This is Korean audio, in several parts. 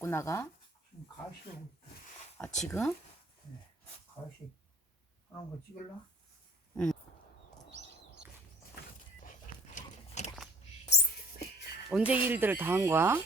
갖고 나가? 지금 가시로 아 지금? 가시 하는 거 찍을라? 언제 이 일들을 다 한 거야?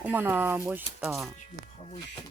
어머나 멋있다. 지금 하고 있어.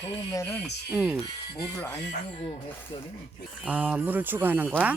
처음에는 응. 물을 안 주고 했더니 아 물을 주고 하는 거야?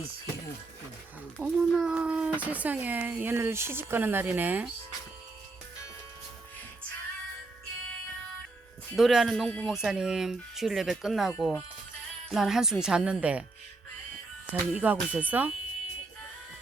어머나 세상에 얘네들 시집 가는 날이네. 노래하는 농부 목사님 주일 예배 끝나고 난 한숨 잤는데 자 이거 하고 있었어?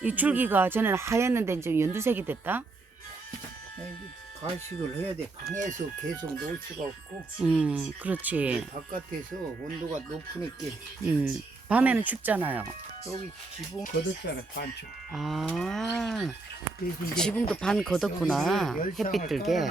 이 줄기가 전에는 하였는데 이제 연두색이 됐다. 가식을 해야 돼. 방에서 계속 놓을 수가 없고 음 그렇지. 바깥에서 온도가 높으니까 음 밤에는 춥잖아요. 여기 지붕 걷었잖아 반쪽. 아 지붕도 반 걷었구나 햇빛 들게.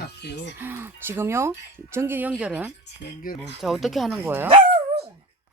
지금요 전기 연결은 연결 자 어떻게 하는 거예요?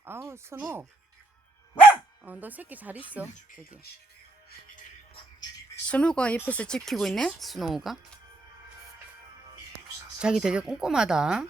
아우 선호 어, 너 새끼 잘 있어 저기 선호가 옆에서 지키고 있네 스노우가 자기 되게 꼼꼼하다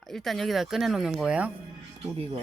아, 일단 여기다 꺼내놓는 거예요 뿌리가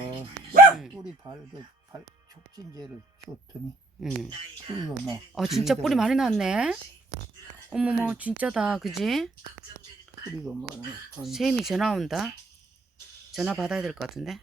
뿌리 발그 발 촉진제를 줬더니 음. 뿌리가 막 아 진짜 뿌리 많이 났네. 어머머 진짜다 그지? 뿌리가 막 한- 세임이 전화 온다. 전화 받아야 될 것 같은데